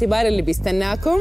الاختبار اللي بيستناكم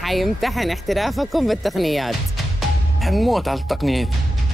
حيمتحن احترافكم بالتقنيات. حنموت على التقنيات.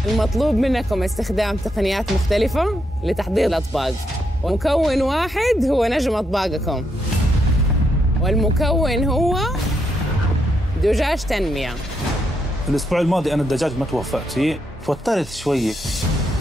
المطلوب منكم استخدام تقنيات مختلفة لتحضير الأطباق. ومكون واحد هو نجم أطباقكم. والمكون هو دجاج تنمية. الأسبوع الماضي أنا الدجاج ما توفقت. فيه توترت شوية.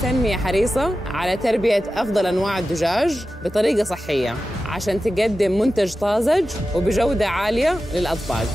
تنمية حريصة على تربية أفضل أنواع الدجاج بطريقة صحية. عشان تقدم منتج طازج وبجودة عالية للأطباق.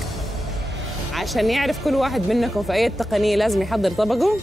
عشان يعرف كل واحد منكم في أي تقنية لازم يحضر طبقه.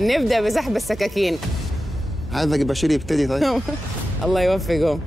نبدأ بسحب السكاكين. عايزك بشير يبتدي طيب. الله يوفقه.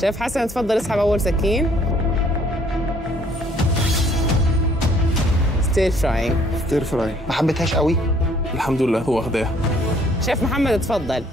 شيف حسن تفضل اسحب أول سكين. stir frying stir fry ما حبيتهاش قوي؟ الحمد لله هو اخداها شيف محمد تفضل.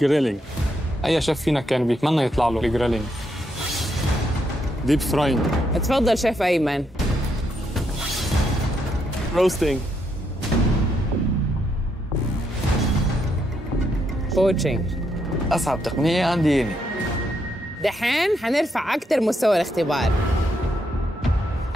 grilling أي شيف فينا كان بيتمنى يطلع له ال grilling. deep frying تفضل شيف أيمن. roasting poaching أصعب تقنية عندي يعني دحين حنرفع أكتر مستوى الاختبار.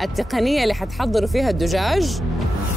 التقنية اللي حتحضروا فيها الدجاج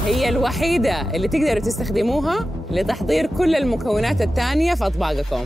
هي الوحيدة اللي تقدروا تستخدموها لتحضير كل المكونات التانية في أطباقكم.